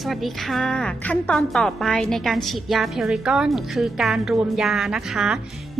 สวัสดีค่ะ ขั้นตอนต่อไปในการฉีดยาเพริกอนคือการรวมยานะคะ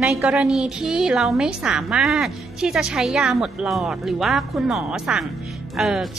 ในกรณีที่เราไม่สามารถที่จะใช้ยาหมดหลอด หรือว่าคุณหมอสั่ง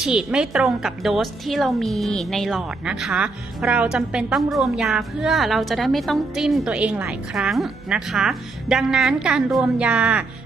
ฉีดไม่ตรงกับโดสที่เรามีในหลอดนะคะ เราจำเป็นต้องรวมยาเพื่อเราจะได้ไม่ต้องจิ้มตัวเองหลายครั้งนะคะ ดังนั้นการรวมยา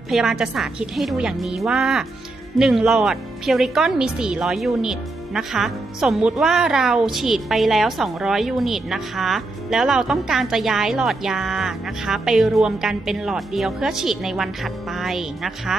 พยาบาลจะสาธิตให้ดูอย่างนี้ว่า 1 หลอดเพียริกอนมี 400 ยูนิตนะคะ สมมุติว่าเราฉีดไปแล้ว 200 ยูนิตนะคะ แล้วเราต้องการจะย้ายหลอดยานะคะ ไปรวมกันเป็นหลอดเดียวเพื่อฉีดในวันถัดไปนะคะ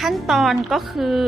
ขั้นตอนก็คือ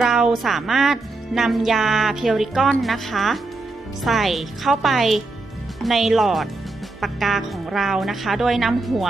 เราสามารถนำยาเพียริกอนนะคะ ใส่เข้าไปในหลอดปากกาของเรานะคะ โดยนำหัว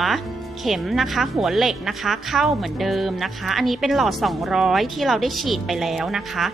เข็มนะคะ หัวเหล็กนะคะ เข้าเหมือนเดิมนะคะ อันนี้เป็นหลอด 200 ที่เราได้ฉีดไปแล้วนะคะ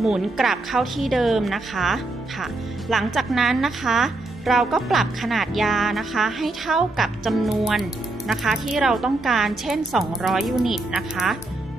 หมุนกลับเข้าที่เดิมนะคะค่ะ หลังจากนั้นนะคะ เราก็ปรับขนาดยานะคะ ให้เท่ากับจำนวนนะคะ ที่เราต้องการเช่น 200 ยูนิตนะคะ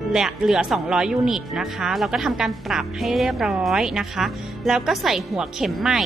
เหลือเหลือ200 ยูนิตนะคะ เราก็ทำการปรับให้เรียบร้อยนะคะ แล้วก็ใส่หัวเข็มใหม่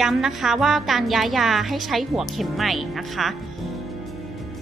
ย้ำนะคะว่าการย้ายยาให้ใช้หัวเข็มใหม่นะคะ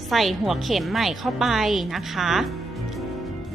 ใส่หัวเข็มใหม่เข้าไปนะคะ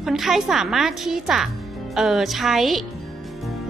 คนไข้สามารถที่จะใช้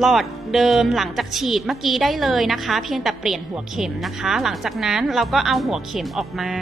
หลอดเดิมหลังจากฉีดเมื่อกี้ได้เลยนะคะ เพียงแต่เปลี่ยนหัวเข็มนะคะ หลังจากนั้นเราก็เอาหัวเข็มออกมา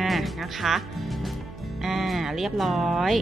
นะคะอ่าเรียบร้อย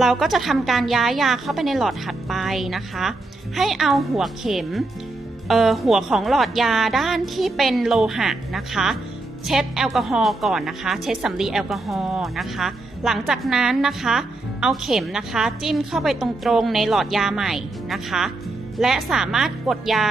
เราก็จะทำการย้ายยาเข้าไปในหลอดถัดไปนะคะ ให้เอาหัวเข็มหัวของหลอดยาด้านที่เป็นโลหะนะคะ เช็ดแอลกอฮอล์ก่อนนะคะ เช็ดสำลีแอลกอฮอล์นะคะ หลังจากนั้นนะคะ เอาเข็มนะคะ จิ้มเข้าไปตรงๆในหลอดยาใหม่นะคะ และสามารถกดยา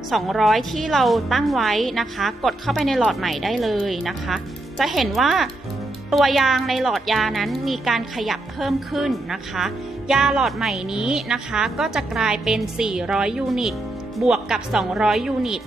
200 ที่เราตั้งไว้นะคะ กดเข้าไปในหลอดใหม่ได้เลยนะคะ จะเห็นว่าตัวยางในหลอดยานั้นมีการขยับเพิ่มขึ้นนะคะ ยาหลอดใหม่นี้นะคะ ก็จะกลายเป็น 400 ยูนิต บวกกับ 200 ยูนิต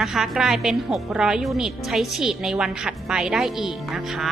นะคะ กลายเป็น 600 ยูนิต ใช้ฉีดในวันถัดไปได้อีกนะคะ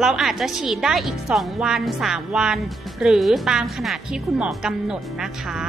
เราอาจจะฉีดได้อีก 2 วัน 3 วัน หรือตามขนาดที่คุณหมอกำหนดนะคะ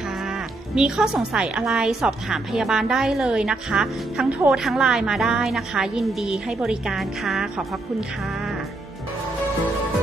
ค่ะมีข้อสงสัยอะไรสอบถามพยาบาลได้เลยนะคะ ทั้งโทรทั้งไลน์มาได้นะคะ ยินดีให้บริการค่ะ ขอบพระคุณค่ะ